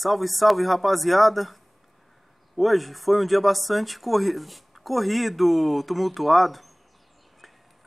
Salve, salve rapaziada! Hoje foi um dia bastante corri corrido, tumultuado.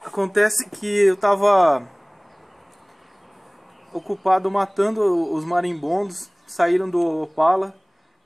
Acontece que eu tava ocupado matando os marimbondos, saíram do Opala,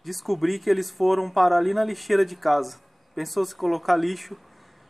descobri que eles foram parar ali na lixeira de casa. Pensou se colocar lixo?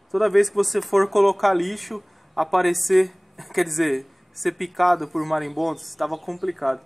Toda vez que você for colocar lixo, aparecer, quer dizer, ser picado por marimbondos, estava complicado.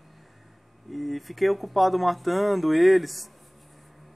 E fiquei ocupado matando eles.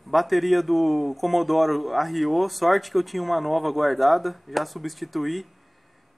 Bateria do Commodore arriou, sorte que eu tinha uma nova guardada, já substituí.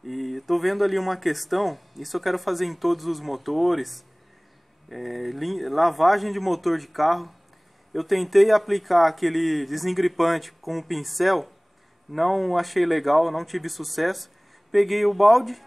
E estou vendo ali uma questão, isso eu quero fazer em todos os motores. É, lavagem de motor de carro. Eu tentei aplicar aquele desengripante com o pincel, não achei legal, não tive sucesso. Peguei o balde,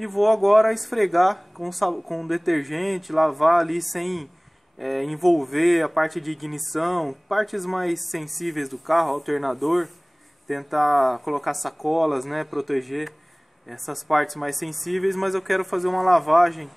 e vou agora esfregar com, com detergente, lavar ali sem é, envolver a parte de ignição, partes mais sensíveis do carro, alternador, tentar colocar sacolas, né, proteger essas partes mais sensíveis, mas eu quero fazer uma lavagem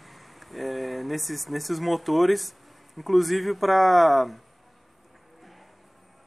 é, nesses, nesses motores, inclusive para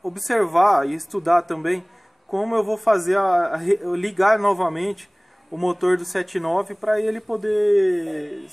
observar e estudar também como eu vou fazer a, a ligar novamente o motor do 79 para ele poder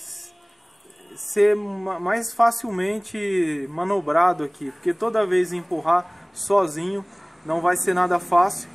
ser mais facilmente manobrado aqui, porque toda vez empurrar sozinho não vai ser nada fácil.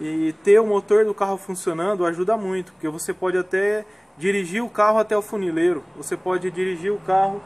E ter o motor do carro funcionando ajuda muito, porque você pode até dirigir o carro até o funileiro, você pode dirigir o carro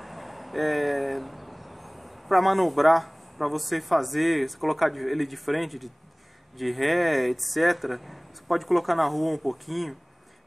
é, para manobrar, para você fazer, colocar ele de frente, de, de ré, etc. Você pode colocar na rua um pouquinho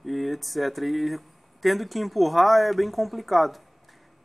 e etc. E tendo que empurrar é bem complicado.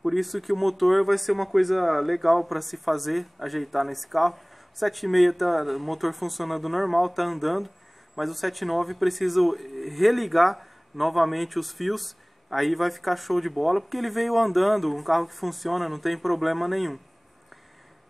Por isso que o motor vai ser uma coisa legal para se fazer, ajeitar nesse carro. O 7.6 tá motor funcionando normal, tá andando, mas o 7.9 preciso religar novamente os fios, aí vai ficar show de bola, porque ele veio andando, um carro que funciona, não tem problema nenhum.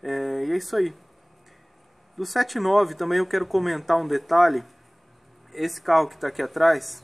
É, e é isso aí. Do 7.9 também eu quero comentar um detalhe. Esse carro que está aqui atrás,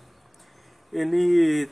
ele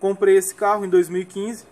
comprei esse carro em 2015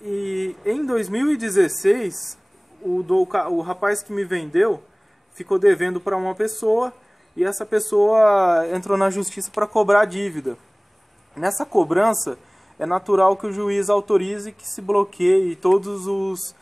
e em 2016 o, do, o rapaz que me vendeu ficou devendo para uma pessoa e essa pessoa entrou na justiça para cobrar a dívida. Nessa cobrança é natural que o juiz autorize que se bloqueie todos os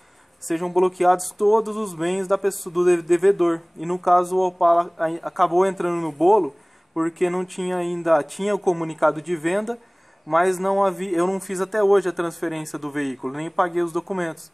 sejam bloqueados todos os bens da pessoa do devedor. E no caso o Opala acabou entrando no bolo porque não tinha ainda tinha o comunicado de venda, mas não havia, eu não fiz até hoje a transferência do veículo, nem paguei os documentos.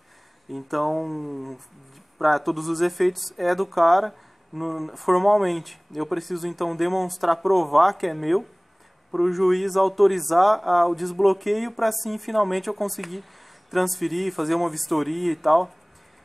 Então, para todos os efeitos é do cara no, formalmente. Eu preciso então demonstrar, provar que é meu, para o juiz autorizar a, o desbloqueio para assim finalmente eu conseguir transferir, fazer uma vistoria e tal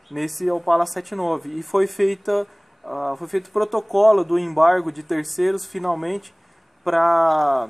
nesse Opala 79. E foi feita Uh, foi feito protocolo do embargo de terceiros finalmente para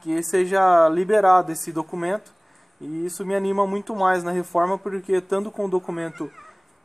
que seja liberado esse documento. E isso me anima muito mais na reforma porque estando com o documento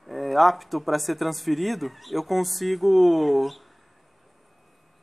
é, apto para ser transferido eu consigo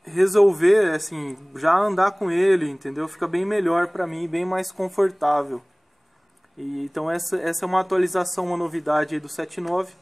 resolver assim já andar com ele entendeu? Fica bem melhor para mim bem mais confortável e, então essa, essa é uma atualização uma novidade do 79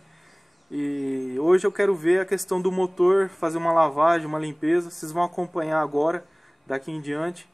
e hoje eu quero ver a questão do motor, fazer uma lavagem, uma limpeza. Vocês vão acompanhar agora, daqui em diante.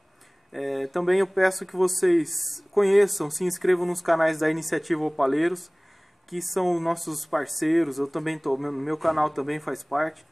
É, também eu peço que vocês conheçam, se inscrevam nos canais da Iniciativa Opaleiros, que são nossos parceiros. Eu também meu, meu canal também faz parte.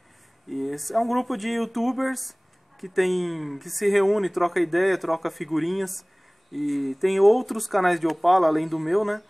E é um grupo de youtubers que tem que se reúne, troca ideia, troca figurinhas. E tem outros canais de Opala, além do meu, né?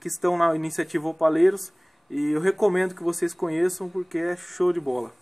Que estão na Iniciativa Opaleiros e eu recomendo que vocês conheçam porque é show de bola.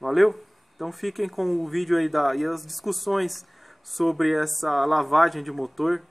Valeu? Então fiquem com o vídeo aí da, e as discussões sobre essa lavagem de motor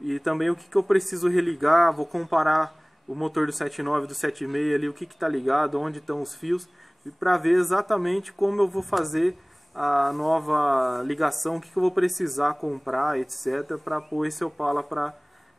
e também o que, que eu preciso religar, vou comparar o motor do 79 do 76 ali, o que está ligado, onde estão os fios e para ver exatamente como eu vou fazer a nova ligação, o que, que eu vou precisar comprar, etc, para pôr esse Opala para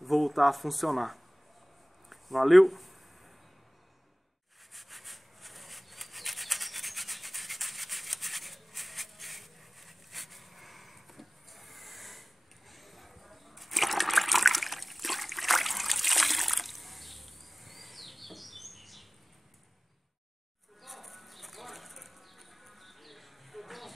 voltar a funcionar. Valeu!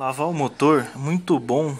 Lavar o motor é muito bom,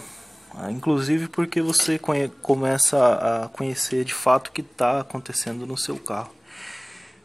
ah, inclusive porque você começa a conhecer de fato o que está acontecendo no seu carro.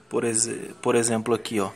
Por, ex por exemplo aqui, ó,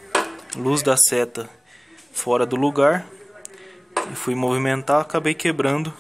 luz da seta fora do lugar. Eu fui movimentar, acabei quebrando.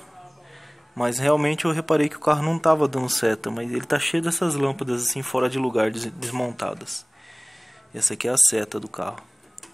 Mas realmente eu reparei que o carro não estava dando seta, mas ele tá cheio dessas lâmpadas assim fora de lugar, desmontadas. Essa aqui é a seta do carro.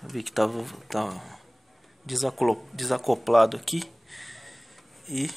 Eu vi que tava, tava desacoplado aqui. E,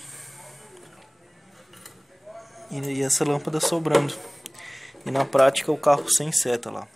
e essa lâmpada sobrando. E na prática o carro sem seta lá.